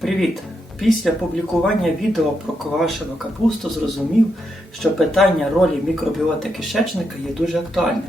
Привіт! Після публікування відео про квашену капусту зрозумів, що питання ролі мікробіоти кишечника є дуже актуальним.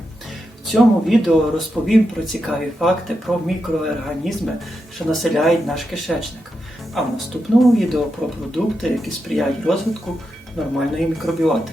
В цьому відео розповім про цікаві факти про мікроорганізми, що населяють наш кишечник. А в наступному відео про продукти, які сприяють розвитку нормальної мікробіоти.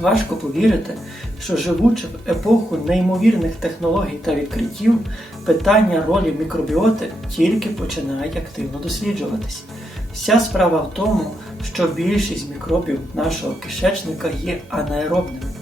Важко повірити, що живучи в епоху неймовірних технологій та відкриттів, питання ролі мікробіоти тільки починають активно досліджуватись. Вся справа в тому, що більшість мікробів нашого кишечника є анаеробними,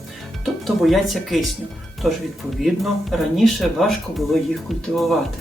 тобто бояться кисню, тож, відповідно, раніше важко було їх культивувати.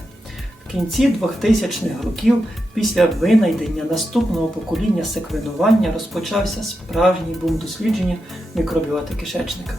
В кінці 2000-х років після винайдення наступного покоління секвенування розпочався справжній бум дослідження мікробіоти кишечника.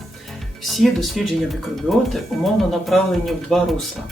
Всі дослідження мікробіоти умовно направлені в два русла.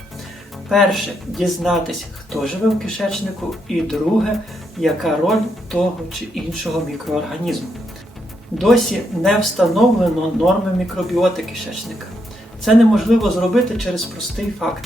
Перше дізнатись, хто живе в кишечнику, і друге, яка роль того чи іншого мікроорганізму. Досі не встановлено норми мікробіоти кишечника. Це неможливо зробити через простий факт.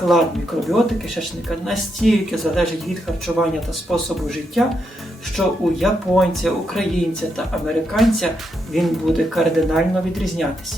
Склад мікробіоти кишечника настільки залежить від харчування та способу життя, що у японця, українця та американця він буде кардинально відрізнятися.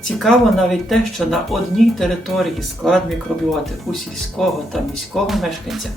Цікаво навіть те, що на одній території склад мікробіоти у сільського та міського мешканця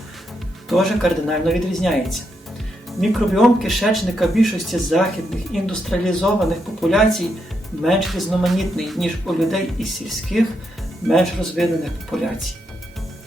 теж кардинально відрізняється. Мікробіом кишечника більшості західних індустріалізованих популяцій менш різноманітний, ніж у людей із сільських, менш розвинених популяцій.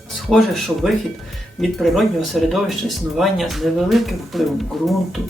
Схоже, що вихід від природнього середовища існування з невеликим впливом ґрунту,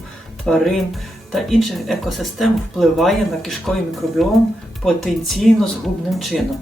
тварин та інших екосистем впливає на кишковий мікробіом потенційно згубним чином.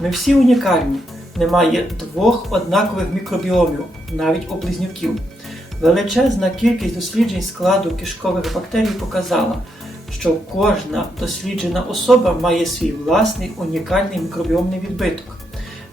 Ми всі унікальні, немає двох однакових мікробіомів, навіть у близнюків. Величезна кількість досліджень складу кишкових бактерій показала, що кожна досліджена особа має свій власний унікальний мікробіомний відбиток.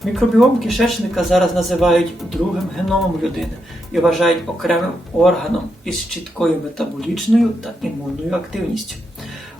Мікробіом кишечника зараз називають другим геномом людини і вважають окремим органом із чіткою метаболічною та імунною активністю.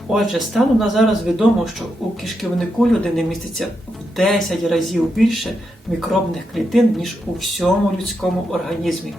Отже, станом на зараз відомо, що у кишківнику людини міститься в 10 разів більше мікробних клітин, ніж у всьому людському організмі.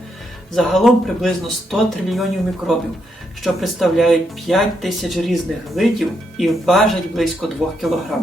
Загалом приблизно 100 трильйонів мікробів, що представляють 5 тисяч різних видів і важать близько 2 кг.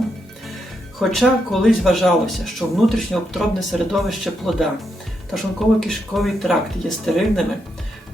Хоча колись вважалося, що внутрішньообтробне середовище плода та шлунково-кишковий тракт є стерильними,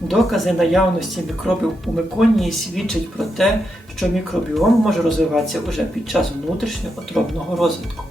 докази наявності мікробів у меконії свідчать про те, що мікробіом може розвиватися уже під час внутрішньоотробного розвитку.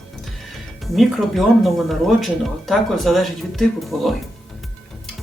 Мікробіом новонародженого також залежить від типу пологів,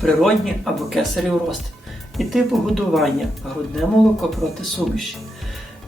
природні або кесарів розтин, і типу годування, грудне молоко проти суміші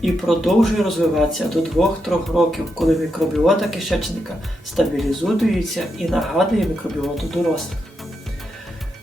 і продовжує розвиватися до 2-3 років, коли мікробіота кишечника стабілізується і нагадує мікробіоту дорослих.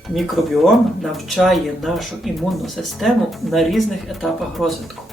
Мікробіом навчає нашу імунну систему на різних етапах розвитку.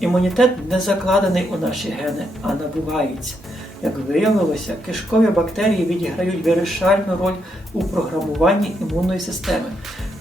Імунітет не закладений у наші гени, а набувається. Як виявилося, кишкові бактерії відіграють вирішальну роль у програмуванні імунної системи,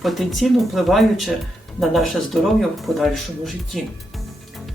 потенційно впливаючи на наше здоров'я в подальшому житті.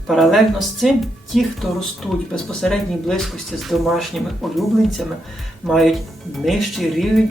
Паралельно з цим, ті, хто ростуть в безпосередній близькості з домашніми улюбленцями, мають нижчий рівень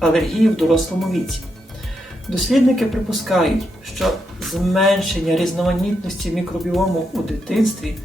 алергії в дорослому віці. Дослідники припускають, що зменшення різноманітності мікробіому у дитинстві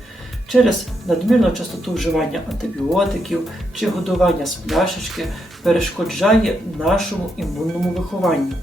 через надмірну частоту вживання антибіотиків чи годування з пляшечки перешкоджає нашому імунному вихованню.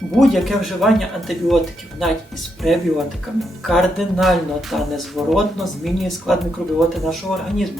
Будь-яке вживання антибіотиків, навіть із пребіотиками, кардинально та незворотно змінює склад мікробіоти нашого організму.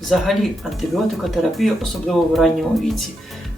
Взагалі, антибіотикотерапія, особливо в ранньому віці,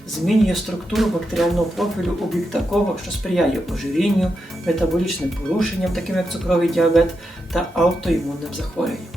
змінює структуру бактеріального профілю у бік такого, що сприяє ожирінню, метаболічним порушенням, таким як цукровий діабет та аутоімунним захворюванням.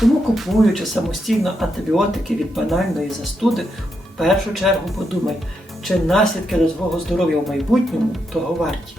Тому, купуючи самостійно антибіотики від банальної застуди, в першу чергу подумай, чи наслідки для свого здоров'я в майбутньому того варті.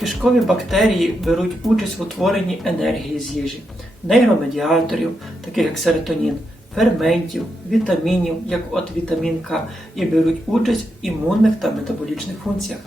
Кишкові бактерії беруть участь в утворенні енергії з їжі, нейромедіаторів, таких як серотонін, ферментів, вітамінів, як от вітамін К, і беруть участь в імунних та метаболічних функціях.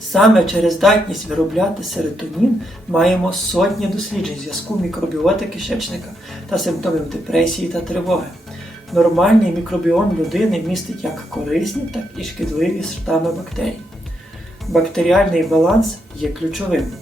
Саме через здатність виробляти серотонін маємо сотні досліджень зв'язку мікробіоти кишечника та симптомів депресії та тривоги. Нормальний мікробіом людини містить як корисні, так і шкідливі штами бактерій. Бактеріальний баланс є ключовим.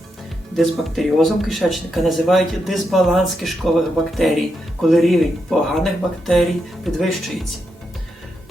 Дисбактеріозом кишечника називають дисбаланс кишкових бактерій, коли рівень поганих бактерій підвищується.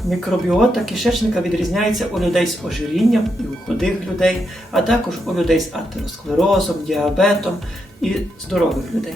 Мікробіота кишечника відрізняється у людей з ожирінням і у худих людей, а також у людей з атеросклерозом, діабетом і здорових людей.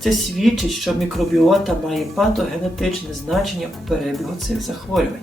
Це свідчить, що мікробіота має патогенетичне значення у перебігу цих захворювань.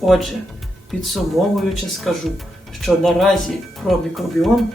Отже, підсумовуючи, скажу, що наразі про мікробіом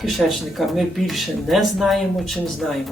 кишечника ми більше не знаємо, чим знаємо.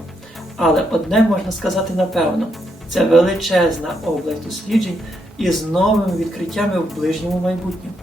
Але одне можна сказати напевно: це величезна область досліджень із новими відкриттями в ближньому майбутньому.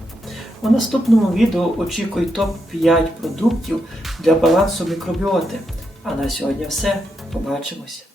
У наступному відео очікуй топ-5 продуктів для балансу мікробіоти. А на сьогодні все. Побачимось!